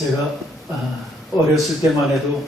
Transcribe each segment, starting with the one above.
제가 아, 어렸을 때만 해도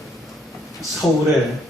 서울에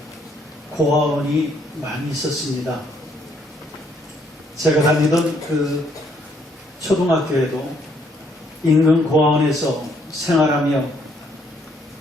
고아원이 많이 있었습니다. 제가 다니던 그 초등학교에도 인근 고아원에서 생활하며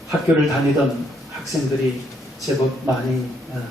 학교를 다니던 학생들이 제법 많이 아,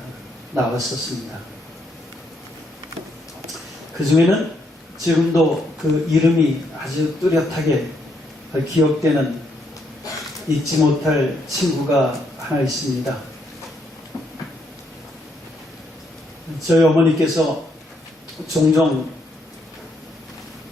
나왔었습니다. 그 중에는 지금도 그 이름이 아주 뚜렷하게 기억되는 잊지 못할 친구가 하나 있습니다. 저희 어머니께서 종종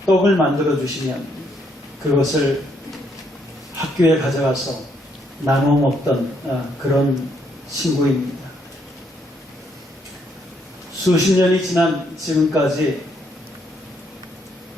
떡을 만들어 주시면 그것을 학교에 가져가서 나눠 먹던 아, 그런 친구입니다. 수십 년이 지난 지금까지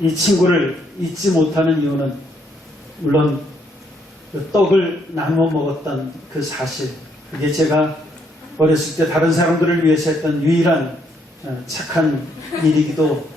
이 친구를 잊지 못하는 이유는 물론 그 떡을 나눠 먹었던 그 사실 그게 제가 어렸을 때 다른 사람들을 위해서 했던 유일한 어, 착한 일이기도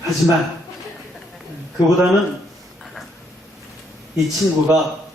하지만 그보다는 이 친구가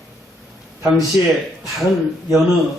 당시에 다른 여느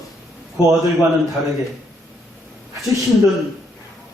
고아들과는 다르게 아주 힘든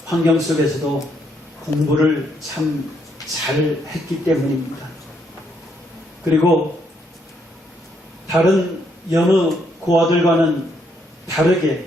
환경 속에서도 공부를 참 잘 했기 때문입니다. 그리고 다른 여느 고아들과는 다르게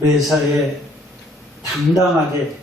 매사에 당당하게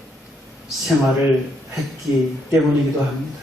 생활을 했기 때문이기도 합니다.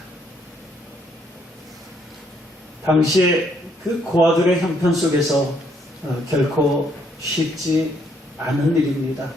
당시에 그 고아들의 형편 속에서 어, 결코 쉽지 않은 일입니다.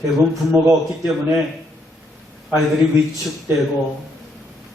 대부분 부모가 없기 때문에 아이들이 위축되고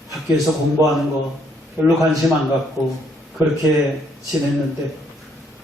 학교에서 공부하는 거 별로 관심 안 갖고 그렇게 지냈는데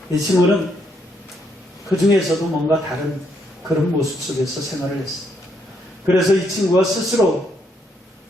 이 친구는 그 중에서도 뭔가 다른 그런 모습 속에서 생활을 했어요. 그래서 이 친구가 스스로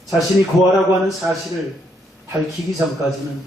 자신이 고아라고 하는 사실을 밝히기 전까지는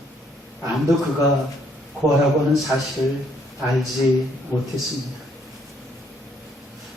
아무도 그가 고아라고 하는 사실을 알지 못했습니다.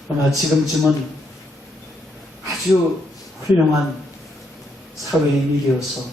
아마 지금쯤은 아주 훌륭한 사회인이어서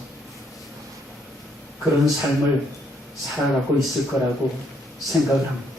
그런 삶을 살아가고 있을 거라고 생각을 합니다.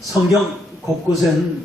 성경 곳곳에는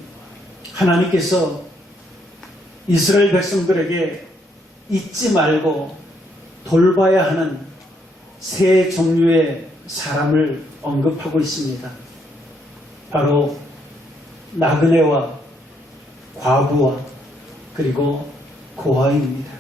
하나님께서 이스라엘 백성들에게 잊지 말고 돌봐야 하는 세 종류의 사람을 언급하고 있습니다. 바로 나그네와 과부와 그리고 고아입니다.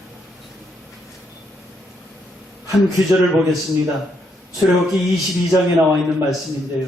한 규절을 보겠습니다. 출애굽기 22장에 나와 있는 말씀인데요.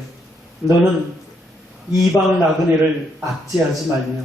너는 이방 나그네를 압제하지 말며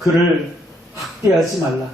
그를 학대하지 말라.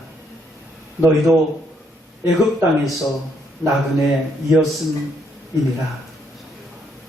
너희도 애굽 땅에서 나그네 이었음이니라.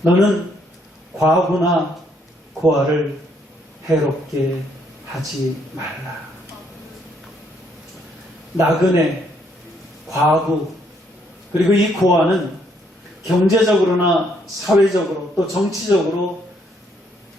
너는 과부나 고아를 해롭게 하지 말라. 나그네, 과부, 그리고 이 고아는 경제적으로나 사회적으로 또 정치적으로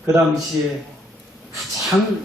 그 당시에 가장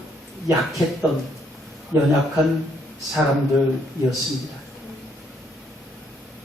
약했던 연약한 사람들이었습니다.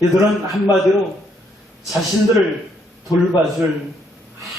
이들은 한마디로 자신들을 돌봐줄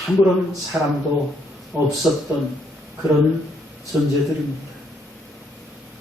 아무런 사람도 없었던 그런 존재들입니다.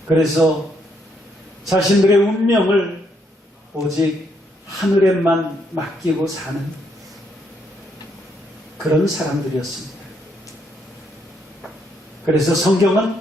그래서 자신들의 운명을 오직 하늘에만 맡기고 사는 그런 사람들이었습니다. 그래서 성경은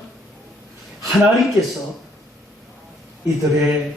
하나님께서 이들의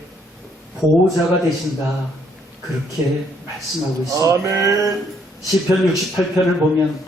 보호자가 되신다. 그렇게 말씀하고 있습니다. 아멘. 시편 68편을 보면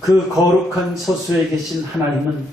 그 거룩한 서수에 계신 하나님은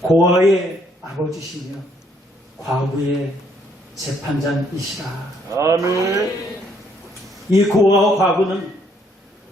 고아의 아버지시며 과부의 재판장이시라. 아멘. 이 고아와 과부는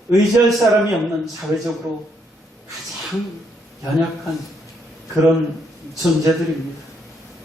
의지할 사람이 없는 사회적으로 가장 연약한 그런 존재들입니다.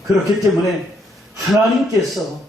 그렇기 때문에 하나님께서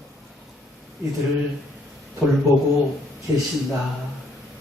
이들을 돌보고 계신다.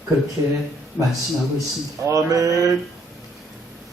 그렇게 말씀하고 있습니다. 아멘.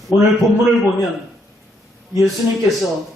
오늘 본문을 보면 예수님께서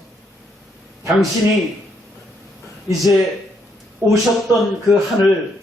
당신이 이제 오셨던 그 하늘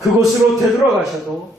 그곳으로 되돌아가셔도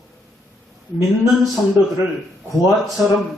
믿는 성도들을 고아처럼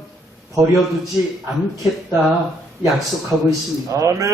버려두지 않겠다 약속하고 있습니다. 아멘.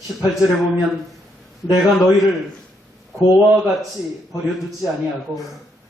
18절에 보면 내가 너희를 고와 같이 버려두지 아니하고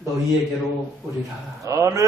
너희에게로 오리라. 아멘.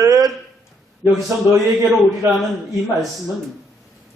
여기서 너희에게로 오리라는 이 말씀은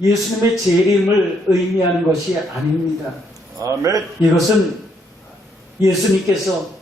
예수님의 재림을 의미하는 것이 아닙니다. 아멘. 이것은 예수님께서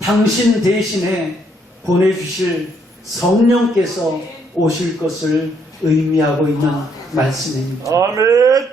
당신 대신에 보내주실 성령께서 오실 것을 의미하고 있는 말씀입니다. 아멘.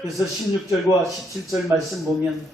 그래서 16절과 17절 말씀 보면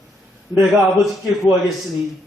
내가 아버지께 구하겠으니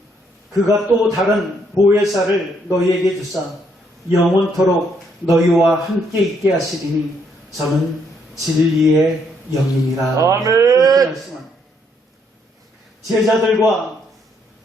그가 또 다른 보혜사를 너희에게 주사 영원토록 너희와 함께 있게 하시리니 저는 진리의 영이니라. 아멘. 제자들과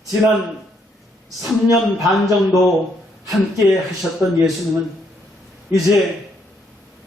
지난 3년 반 정도 함께 하셨던 예수님은 이제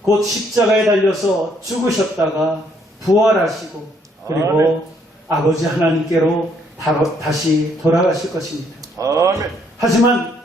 곧 십자가에 달려서 죽으셨다가 부활하시고 그리고 아 버지 하나님께로 바로 다시 돌아가실 것입니다. 아멘. 하지만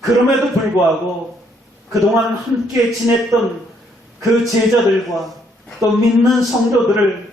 그럼에도 불구하고 그동안 함께 지냈던 그 제자들과 또 믿는 성도들을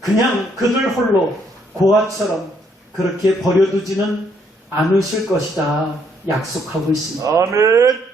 그냥 그들 홀로 고아처럼 그렇게 버려두지는 않으실 것이다 약속하고 있습니다. 아멘.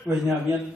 왜냐하면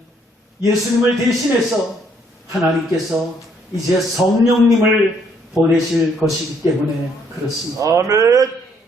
예수님을 대신해서 하나님께서 이제 성령님을 보내실 것이기 때문에 그렇습니다. 아멘.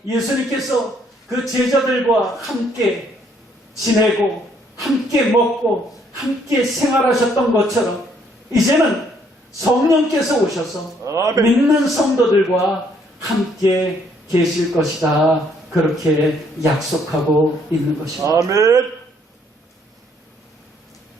예수님께서 그 제자들과 함께 지내고 함께 먹고 함께 생활하셨던 것처럼 이제는 성령께서 오셔서 아멘. 믿는 성도들과 함께 계실 것이다. 그렇게 약속하고 있는 것입니다. 아멘.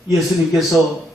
예수님께서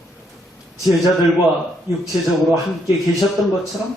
제자들과 육체적으로 함께 계셨던 것처럼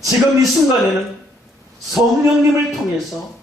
지금 이 순간에는 성령님을 통해서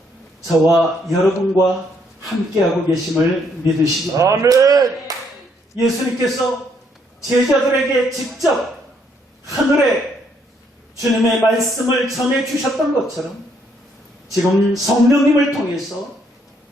저와 여러분과 함께하고 계심을 믿으시기 바랍니다. 아멘. 예수님께서 제자들에게 직접 하늘에 주님의 말씀을 전해 주셨던 것처럼 지금 성령님을 통해서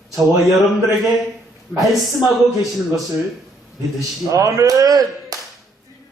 저와 여러분들에게 말씀하고 계시는 것을 믿으시기 바랍니다. 아멘.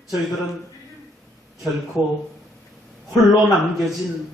저희들은 결코 홀로 남겨진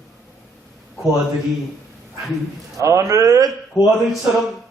고아들이 아닙니다. 아멘. 고아들처럼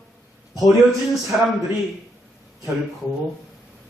버려진 사람들이 결코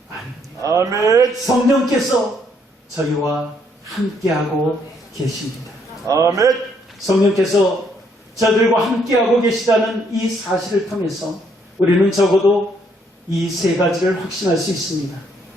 아닙니다. 아멘. 성령께서 저희와 함께하고 계십니다. 아멘. 성령께서 저들과 함께하고 계시다는 이 사실을 통해서 우리는 적어도 이 세 가지를 확신할 수 있습니다.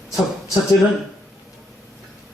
첫, 첫째는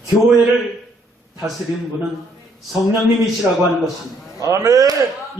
교회를 다스리는 분은 성령님이시라고 하는 것입니다. 아멘.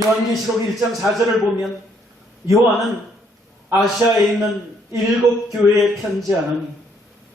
요한계시록 1장 4절을 보면 요한은 아시아에 있는 일곱 교회에 편지하노니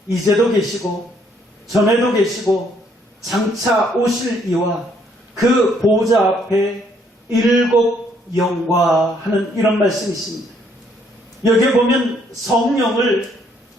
이제도 계시고 전에도 계시고 장차 오실 이와 그 보좌 앞에 일곱 영과 하는 이런 말씀이 있습니다. 여기에 보면 성령을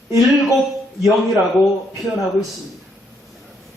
일곱 영이라고 표현하고 있습니다.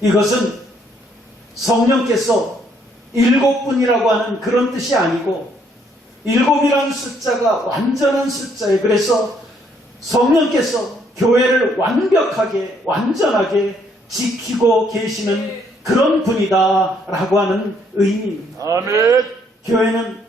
이것은 성령께서 일곱 분이라고 하는 그런 뜻이 아니고 일곱이라는 숫자가 완전한 숫자예요. 그래서 성령께서 교회를 완벽하게 완전하게 지키고 계시는 그런 분이다라고 하는 의미입니다. 아멘. 교회는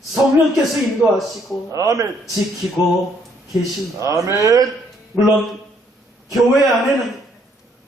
성령께서 인도하시고 아멘. 지키고 계십니다. 아멘. 물론 교회 안에는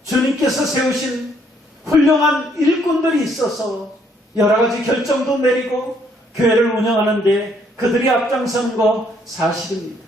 주님께서 세우신 훌륭한 일꾼들이 있어서 여러 가지 결정도 내리고 교회를 운영하는데 그들이 앞장서는 거 사실입니다.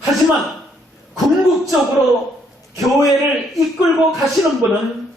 하지만 궁극적으로 교회를 이끌고 가시는 분은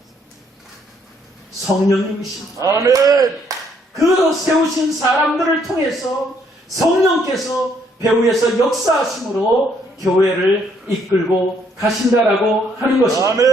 성령님이십니다. 아멘. 그 세우신 사람들을 통해서 성령께서 배후에서 역사하심으로 교회를 이끌고 가신다라고 하는 것입니다. 아멘.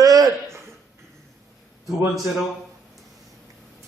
두 번째로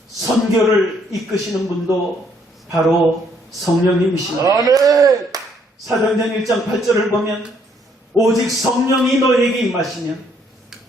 선교를 이끄시는 분도 바로 성령님이십니다. 아멘. 사도행전 1장 8절을 보면 오직 성령이 너희에게 임하시면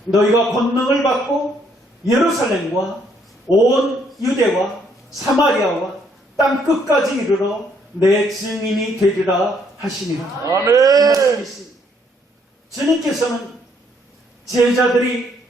너희가 권능을 받고 예루살렘과 온 유대와 사마리아와 땅 끝까지 이르러 내 증인이 되리라 하시니라. 아멘. 주님께서는 제자들이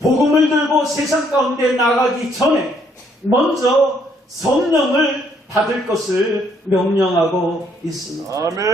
복음을 들고 세상 가운데 나가기 전에 먼저 성령을 받을 것을 명령하고 있습니다. 아멘.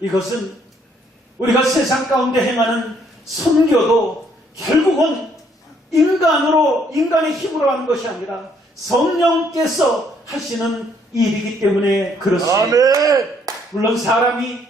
이것은 우리가 세상 가운데 행하는 선교도 결국은 인간으로 인간의 힘으로 하는 것이 아니라 성령께서 하시는 일이기 때문에 그렇습니다. 아멘. 물론 사람이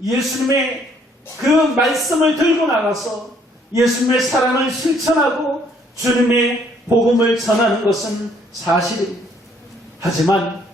예수님의 그 말씀을 들고 나가서 예수님의 사랑을 실천하고 주님의 복음을 전하는 것은 사실입니다. 하지만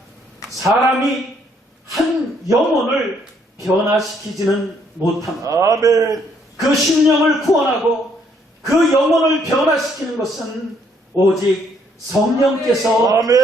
사람이 한 영혼을 변화시키지는 못합니다. 아멘. 그 심령을 구원하고 그 영혼을 변화시키는 것은 오직 성령께서 아멘.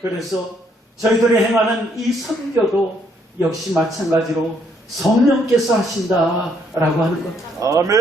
그래서 저희들이 행하는 이 선교도 역시 마찬가지로 성령께서 하신다라고 하는 것. 아멘.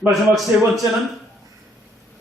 마지막 세 번째는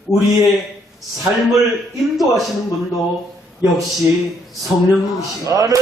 우리의 삶을 인도하시는 분도 역시 성령님이십니다. 아멘.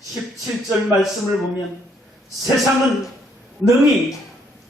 17절 말씀을 보면 세상은 능히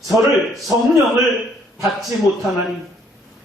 저를 성령을 받지 못하나니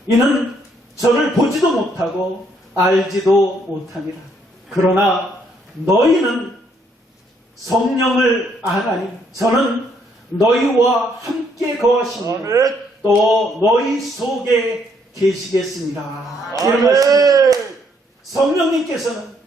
이는 저를 보지도 못하고 알지도 못하니라. 그러나 너희는 성령을 아나니 저는 너희와 함께 거하시며 아멘. 또 너희 속에 계시겠습니다. 이런 말씀. 성령님께서는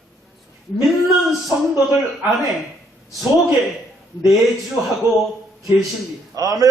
믿는 성도들 안에 속에 내주하고 계십니다. 아멘.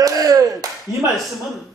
이 말씀은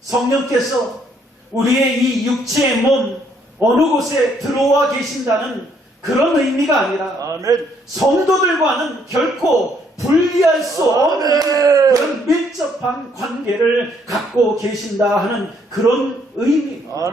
성령께서 우리의 이 육체의 몸 어느 곳에 들어와 계신다는 그런 의미가 아니라. 성도들과는 결코 분리할 수 없는. 그런 밀접한 관계를 갖고 계신다 하는 그런 의미입니다.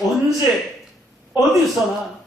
언제 어디서나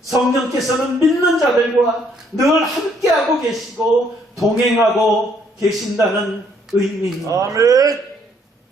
성령께서는 믿는 자들과 늘 함께하고 계시고 동행하고 계신다는 의미입니다. 아멘.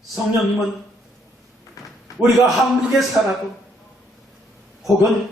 성령님은 우리가 한국에 살아도 혹은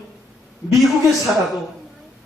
미국에 살아도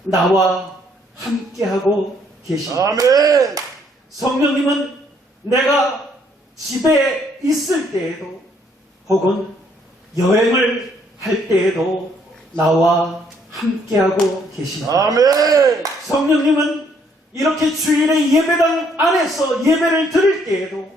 나와 함께하고 계십니다. 아멘. 성령님은 내가 집에 있을 때에도 혹은 여행을 할 때에도 나와 함께하고 계십니다. 아멘. 성령님은 이렇게 주일의 예배당 안에서 예배를 드릴 때에도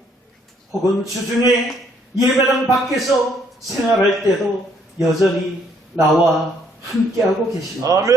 혹은 주중에 예배당 밖에서 생활할 때도 여전히 나와 함께하고 계십니다. 아멘.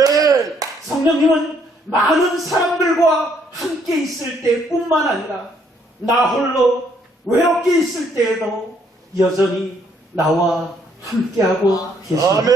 성령님은 많은 사람들과 함께 있을 때뿐만 아니라 나 홀로 외롭게 있을 때에도 여전히 나와 함께하고 계십니다. 아멘.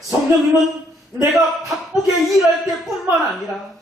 성령님은 내가 바쁘게 일할 때뿐만 아니라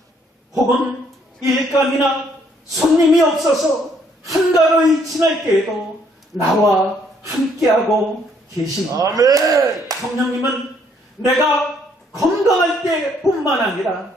혹은 일감이나 손님이 없어서 한가로이 지날 때에도 나와 함께하고 계십니다. 아멘. 성령님은 내가 건강할 때뿐만 아니라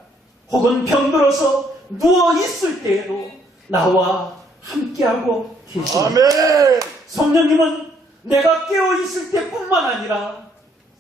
혹은 병들어서 누워 있을 때에도 나와 함께하고 계십니다. 아멘. 성령님은 내가 깨어 있을 때뿐만 아니라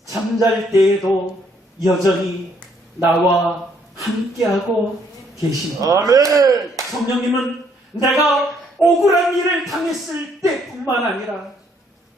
잠잘 때에도 여전히 나와 함께하고 계십니다. 아멘. 성령님은 내가 억울한 일을 당했을 때뿐만 아니라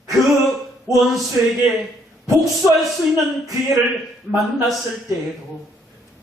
그 원수에게 복수할 수 있는 기회를 만났을 때에도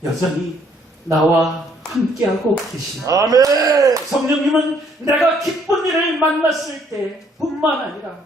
여전히 나와 함께하고 계십니다. 아멘. 성령님은 내가 기쁜 일을 만났을 때 뿐만 아니라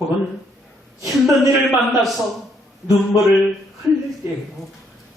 혹은 힘든 일을 만나서 눈물을 흘릴 때에도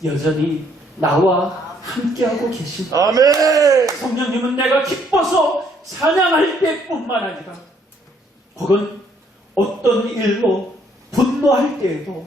여전히 나와 함께하고 계십니다. 아멘. 성령님은 내가 기뻐서 찬양할 때뿐만 아니라 혹은 어떤 일로 분노할 때에도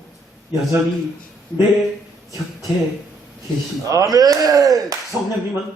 여전히 내 곁에 계십니다. 아멘. 성령님은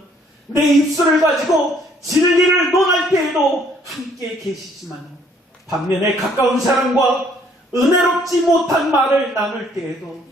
내 입술을 가지고 진리를 논할 때에도 함께 계시지만 반면에 가까운 사람과 은혜롭지 못한 말을 나눌 때에도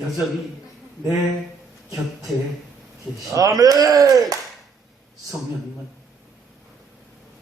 여전히 내 곁에 계십니다. 아멘. 성령님은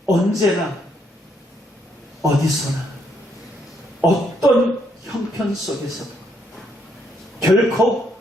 언제나 어디서나 어떤 형편 속에서도 결코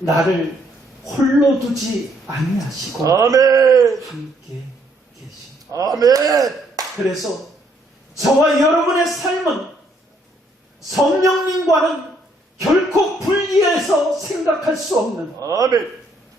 나를 홀로 두지 아니하시고 아멘. 함께 계십니다. 아멘. 그래서 저와 여러분의 삶은 성령님과는 결코 분리해서 생각할 수 없는 아멘.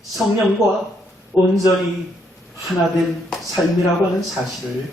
성령과 온전히 하나된 삶이라고 하는 사실을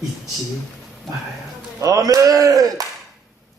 잊지 말아야 합니다. 아멘.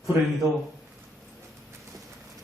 불행히도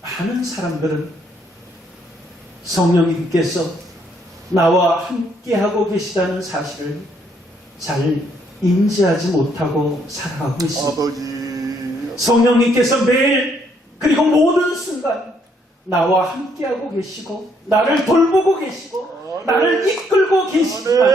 많은 사람들은 성령님께서 나와 함께하고 계시다는 사실을 잘 인지하지 못하고 살아가고 있습니다. 아버지. 성령님께서 매일 그리고 모든 순간 나와 함께하고 계시고 나를 돌보고 계시고 나를 이끌고 계시지만.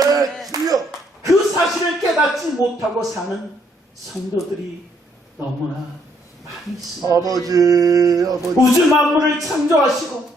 그 사실을 깨닫지 못하고 사는 성도들이 너무나. 아버지. 아버지. 우주 만물을 창조하시고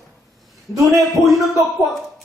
눈에 보이는 것과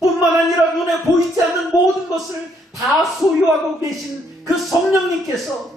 뿐만 아니라 눈에 보이지 않는 모든 것을 다 소유하고 계신 그 성령님께서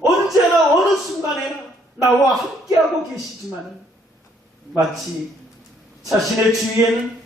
언제나 어느 순간에나 나와 함께하고 계시지만 마치 자신의 주위에는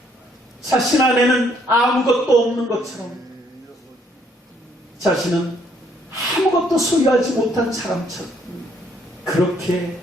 자신 안에는 아무것도 없는 것처럼 자신은 아무것도 소유하지 못한 사람처럼 그렇게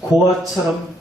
고아처럼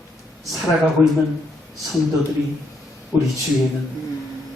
살아가고 있는 성도들이 우리 주위에는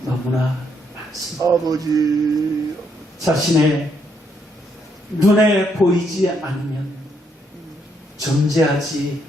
너무나 많습니다. 아버지. 자신의 눈에 보이지 않으면 존재하지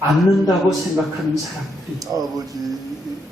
않는다고 생각하는 사람들이 아버지.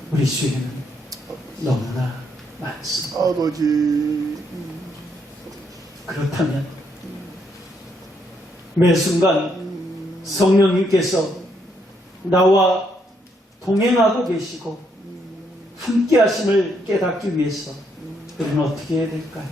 우리 주위에는 너무나 많습니다. 아버지. 그렇다면 매 순간 성령님께서 나와 동행하고 계시고 함께 하심을 깨닫기 위해서 우리는 어떻게 해야 될까요?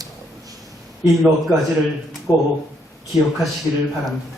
이 몇 가지를 꼭 기억하시기를 바랍니다.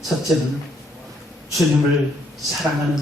첫째는 주님을 사랑하는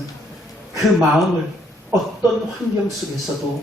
그 마음을 어떤 환경 속에서도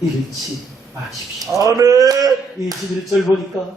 잃지 마십시오. 아멘. 21절 보니까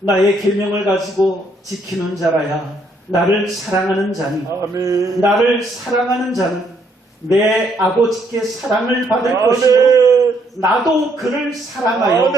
나의 계명을 가지고 지키는 자라야 나를 사랑하는 자니 아멘. 나를 사랑하는 자는 내 아버지께 사랑을 받을 것이요 아멘. 나도 그를 사랑하여 아멘.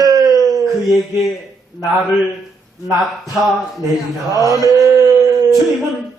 그에게 나를 나타내리라 아멘. 주님은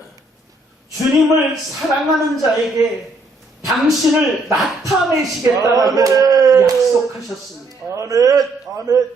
주님을 사랑하는 자에게 당신을 나타내시겠다라고 아멘. 약속하셨습니다 아멘. 아멘.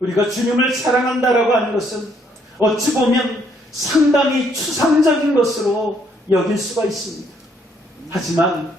우리가 주님을 사랑한다라고 하는 것은 어찌 보면 상당히 추상적인 것으로 여길 수가 있습니다. 하지만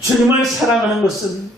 주님을 사랑하는 것은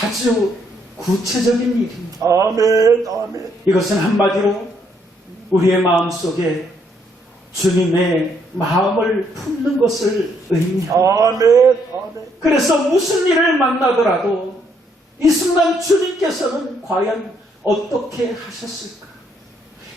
아주 구체적인 일입니다. 아멘. 아멘. 이것은 한마디로 우리의 마음 속에 주님의 마음을 품는 것을 의미합니다. 아멘. 아멘. 그래서 무슨 일을 만나더라도 이 순간 주님께서는 과연 어떻게 하셨을까?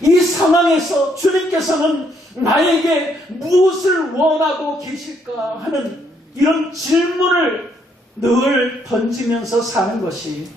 이 상황에서 주님께서는 나에게 무엇을 원하고 계실까 하는 이런 질문을 늘 던지면서 사는 것이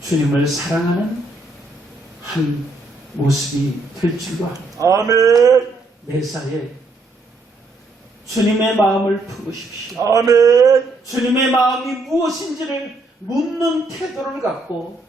주님을 사랑하는 한 모습이 될 줄로 압니다. 아멘. 매사에 주님의 마음을 품으십시오. 아멘. 주님의 마음이 무엇인지를 묻는 태도를 갖고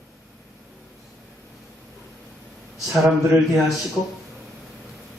사람들을 대하시고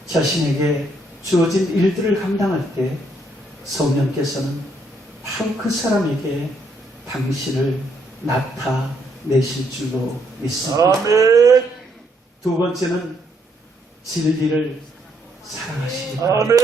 자신에게 주어진 일들을 감당할 때 성령께서는 바로 그 사람에게 당신을 나타내실 줄로 믿습니다. 아멘. 두 번째는 진리를 사랑하시기 바랍니다. 아멘.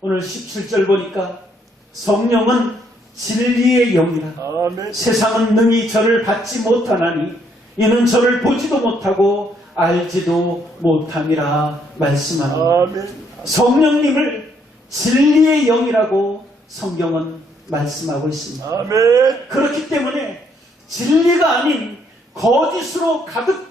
오늘 17절 보니까 성령은 진리의 영이라 아멘. 세상은 능히 저를 받지 못하나니 이는 저를 보지도 못하고 알지도 못함이라 말씀합니다. 아멘. 성령님을 진리의 영이라고 성경은 말씀하고 있습니다. 아멘. 그렇기 때문에 진리가 아닌 거짓으로 가득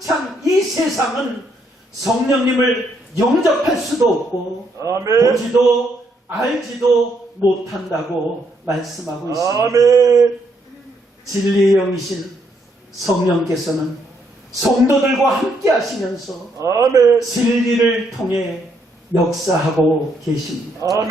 찬 이 세상은 성령님을 영접할 수도 없고 아멘. 보지도 알지도 못한다고 말씀하고 있습니다. 아멘. 진리의 영이신 성령께서는 성도들과 함께 하시면서 아멘. 진리를 통해 역사하고 계십니다. 아멘.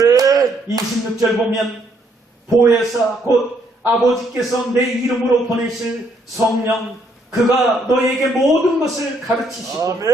26절 보면 보혜사 곧 아버지께서 내 이름으로 보내실 성령 그가 너에게 모든 것을 가르치시고 아멘.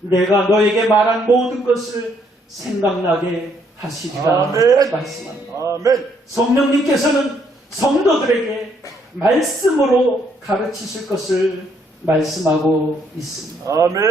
내가 너에게 말한 모든 것을 생각나게 하시리라 아멘. 말씀합니다. 아멘. 성령님께서는 성도들에게 말씀으로 가르치실 것을 말씀하고 있습니다. 아멘.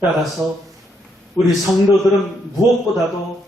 따라서 우리 성도들은 무엇보다도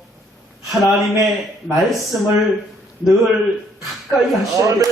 하나님의 말씀을 늘 가까이 하셔야. 돼요.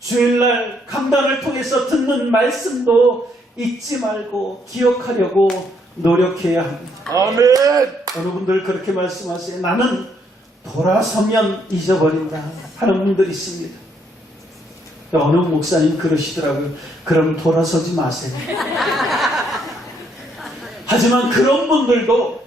주일날 강단을 통해서 듣는 말씀도 잊지 말고 기억하려고 노력해야 합니다. 아멘. 어느 분들 그렇게 말씀하세요. 나는 돌아서면 잊어버린다 하는 분들이 있습니다. 어느 목사님 그러시더라고요. 그럼 돌아서지 마세요. 하지만 그런 분들도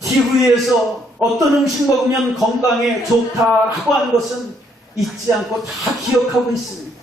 TV에서 어떤 음식 먹으면 건강에 좋다라고 하는 것은 잊지 않고 다 기억하고 있습니다.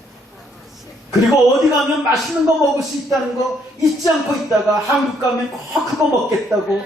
그리고 어디 가면 맛있는 거 먹을 수 있다는 거 잊지 않고 있다가 한국 가면 꼭 그거 먹겠다고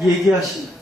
얘기하십니다.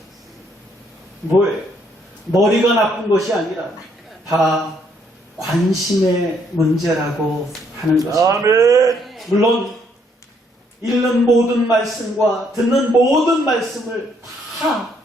뭐예요? 머리가 나쁜 것이 아니라 다 관심의 문제라고 하는 것입니다. 아멘. 물론 읽는 모든 말씀과 듣는 모든 말씀을 다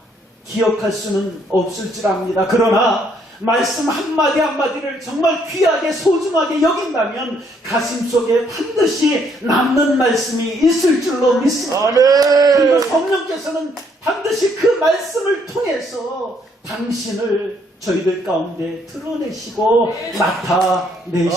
기억할 수는 없을 줄 압니다. 그러나 말씀 한마디 한마디를 정말 귀하게 소중하게 여긴다면 가슴 속에 반드시 남는 말씀이 있을 줄로 믿습니다. 그리고 아멘. 성령께서는 반드시 그 말씀을 통해서 당신을 저희들 가운데 드러내시고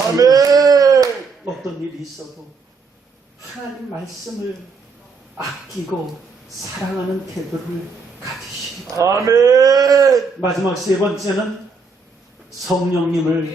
아멘. 어떤 일이 있어도 하나님 말씀을 아끼고 사랑하는 태도를 가지시기 바랍니다. 아멘. 마지막 세 번째는 성령님을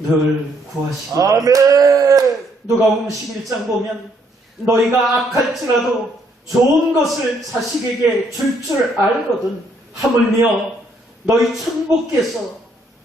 늘 구하시기 바랍니다. 아멘. 누가복음 11장 보면 너희가 악할지라도 좋은 것을 자식에게 줄 줄 알거든 하물며 너희 천부께서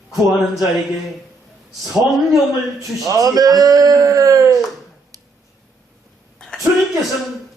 구하는 자에게 성령을 주시지 않습니다. 아멘. 주님께서는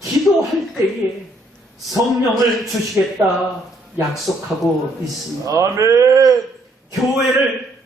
기도할 때에 성령을 주시겠다 약속하고 있습니다. 아멘. 교회를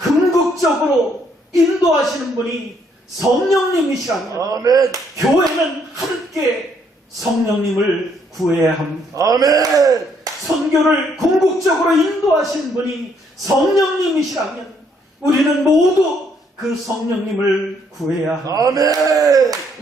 궁극적으로 인도하시는 분이 성령님이시라면 아멘. 교회는 함께 성령님을 구해야 합니다. 아멘. 선교를 궁극적으로 인도하신 분이 성령님이시라면 우리는 모두 그 성령님을 구해야 합니다. 아멘.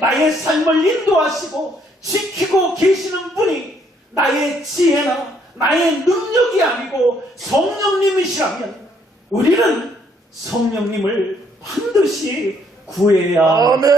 나의 삶을 인도하시고 지키고 계시는 분이 나의 지혜나 나의 능력이 아니고 성령님이시라면 우리는 성령님을 반드시 구해야 아멘.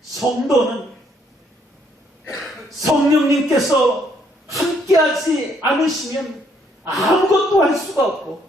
성도는 성령님께서 함께하지 않으시면 아무것도 할 수가 없고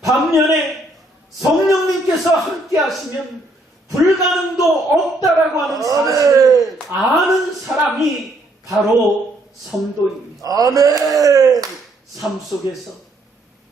반면에 성령님께서 함께하시면 불가능도 없다라고 하는 사실을. 아는 사람이 바로 성도입니다. 아멘. 삶 속에서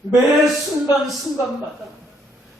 매 순간 순간마다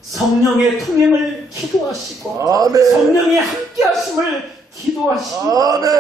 성령의 통행을 기도하시고 아멘. 성령의 함께하심을 기도하시고 아멘.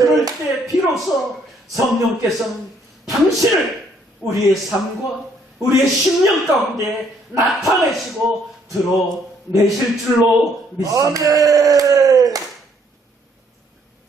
그럴 때 비로소 성령께서는 당신을 우리의 삶과 우리의 심령 가운데 나타내시고 드러내실 줄로 믿습니다. 아멘.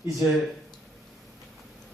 이제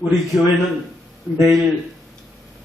우리 교회는 내일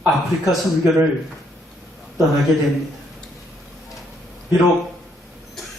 아프리카 선교를 떠나게 됩니다. 비록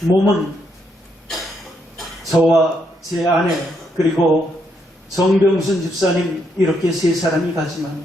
몸은 저와 제 아내 그리고 정병순 집사님 이렇게 세 사람이 가지만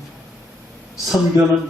선교는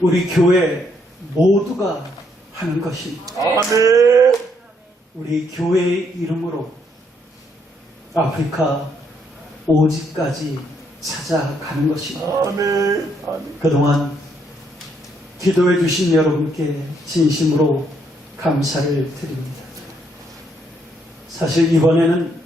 우리 교회 모두가 하는 것입니다. 아멘. 우리 교회의 이름으로 아프리카 오지까지 찾아가는 것입니다. 아멘. 아멘. 그동안 기도해 주신 여러분께 진심으로 감사를 드립니다. 사실 이번에는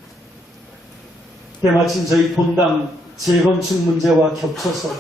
때마침 저희 본당 재건축 문제와 겹쳐서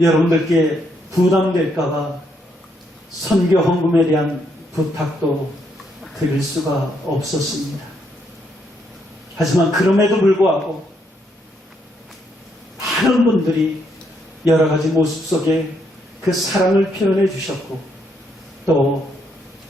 여러분들께 부담될까봐 선교 헌금에 대한 부탁도 드릴 수가 없었습니다. 하지만 그럼에도 불구하고 많은 분들이 여러 가지 모습 속에 그 사랑을 표현해 주셨고 또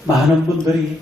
많은 분들이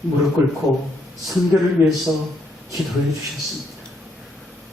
무릎 꿇고 선교를 위해서 기도해 주셨습니다.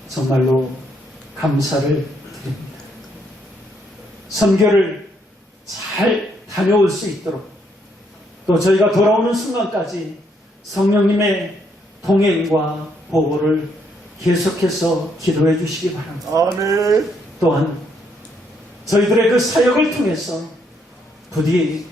정말로 감사를 드립니다. 선교를 잘 다녀올 수 있도록 또 저희가 돌아오는 순간까지 성령님의 동행과 보호를 계속해서 기도해 주시기 바랍니다. 아멘. 또한 저희들의 그 사역을 통해서 부디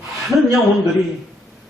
많은 영혼들이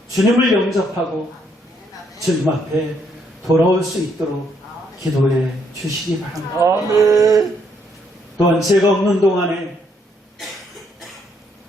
주님을 영접하고 주님 앞에 돌아올 수 있도록 기도해 주시기 바랍니다. 아멘. 또한 제가 없는 동안에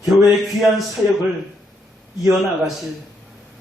교회의 귀한 사역을 이어나가실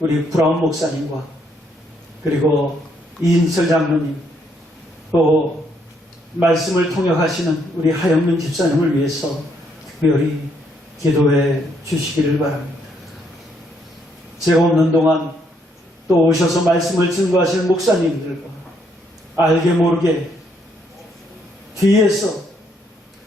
우리 브라운 목사님과 그리고 이인철 장로님 또 말씀을 통역하시는 우리 하영민 집사님을 위해서 특별히 기도해 주시기를 바랍니다. 제가 없는 동안 또 오셔서 말씀을 증거하시는 목사님들과 알게 모르게 뒤에서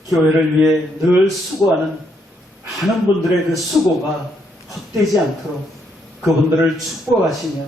교회를 위해 늘 수고하는 많은 분들의 그 수고가 헛되지 않도록 그분들을 축복하시며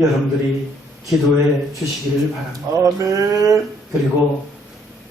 여러분들이 기도해 주시기를 바랍니다. 아멘. 그리고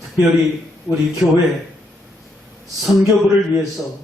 특별히 우리 교회 선교부를 위해서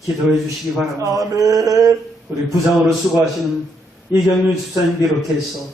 기도해 주시기 바랍니다. 아멘. 우리 부장으로 수고하시는 이경윤 집사님 비롯해서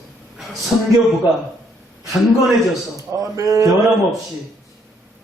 선교부가 강건해져서 아멘. 변함없이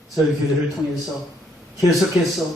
저희 교회를 통해서 계속해서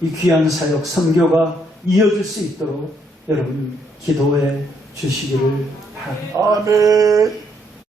이 귀한 사역 선교가 이어질 수 있도록 여러분 기도해 주시기를 바랍니다. 아멘.